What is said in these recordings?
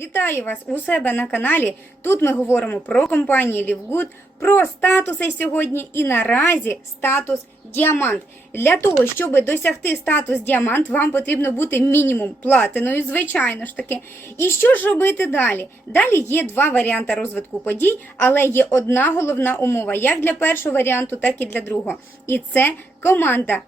Вітаю вас у себе на каналі. Тут ми говоримо про компанію Лівгуд, про статуси сьогодні і наразі статус діамант. Для того, щоб досягти статус діамант, вам потрібно бути мінімум платиною, звичайно ж таки. І що ж робити далі? Далі є два варіанти розвитку подій, але є одна головна умова як для першого варіанту, так і для другого. І це команда.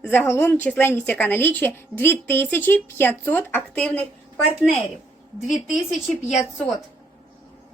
Загалом численність, яка налічує 2500 активних партнерів. 2500.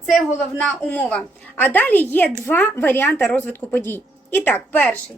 Це головна умова. А далі є два варіанти розвитку подій. І так, перший.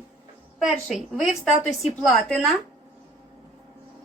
Перший. Ви в статусі платина.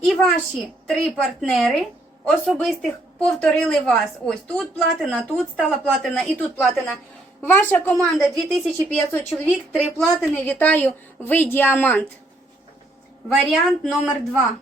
І ваші три партнери особистих повторили вас. Ось тут платина, тут стала платина і тут платина. Ваша команда 2500 чоловік, три платини. Вітаю, ви діамант. Варіант номер два.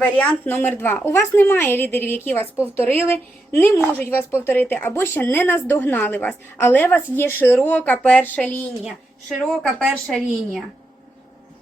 Варіант номер два. У вас немає лідерів, які вас повторили, не можуть вас повторити або ще не наздогнали вас. Але у вас є широка перша лінія. Широка перша лінія.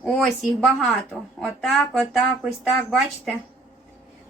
Ось їх багато. Отак, отак, ось так, бачите?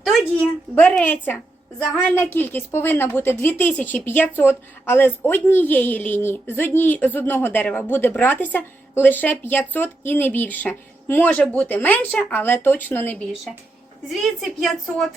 Тоді береться. Загальна кількість повинна бути 2500, але з однієї лінії, з, одні, з одного дерева буде братися лише 500 і не більше. Може бути менше, але точно не більше. Звідси 500,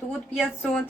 тут 500.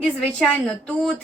І, звичайно, тут.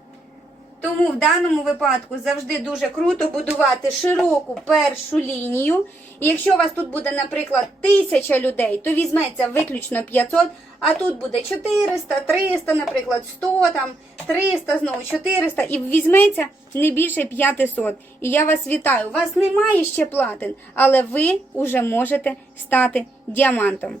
Тому в даному випадку завжди дуже круто будувати широку першу лінію. І якщо у вас тут буде, наприклад, 1000 людей, то візьметься виключно 500, а тут буде 400, 300, наприклад, 100, там, 300, знову 400, і візьметься не більше 500. І я вас вітаю. У вас немає ще платин, але ви вже можете стати діамантом.